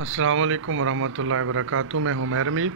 असलकम वरहमल वरक मैं हूँ महरमीर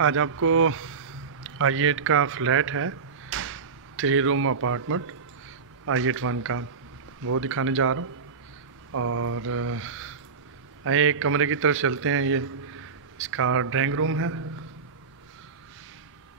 आज आपको आई एट का फ्लैट है three room apartment I eight one का। वो दिखाने जा रहा हूँ। और आए एक कमरे की तरफ़ चलते हैं। ये इसका ड्राइंग रूम है।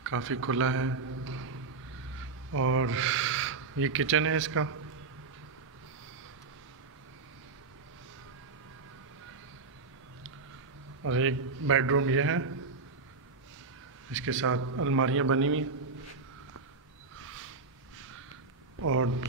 काफ़ी खुला है। और ये किचन है इसका। और एक बेडरूम ये है। इसके साथ अलमारियाँ बनी हुई। और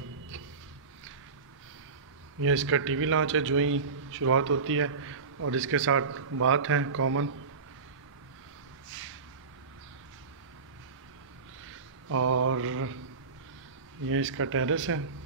ये इसका टीवी लॉन्च है, जो ही शुरुआत होती है। और इसके साथ बात है कॉमन और ये इसका टेरेस है।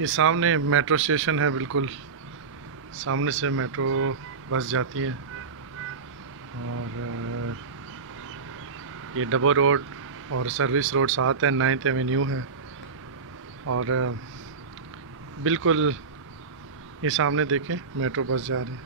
ये सामने मेट्रो स्टेशन है बिल्कुल। सामने से मेट्रो बस जाती है। और, ये डबल रोड और सर्विस रोड साथ है, नाइन्थ एवेन्यू है। और, बिल्कुल ये सामने देखें, मेट्रो बस जा रही है।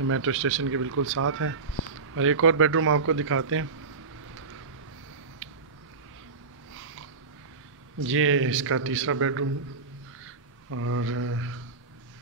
ये मेट्रो स्टेशन के बिल्कुल साथ है। और एक और बेडरूम आपको दिखाते हैं। ये इसका तीसरा बेडरूम और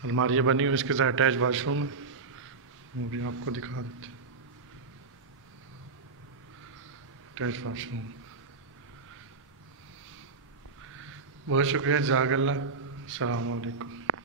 अलमारियाँ बनी हुई इसके साथ अटैच वाशरूम है। वो भी आपको दिखा देते अटैच वाशरूम बहुत शुक्रिया जागल्ला अलकुम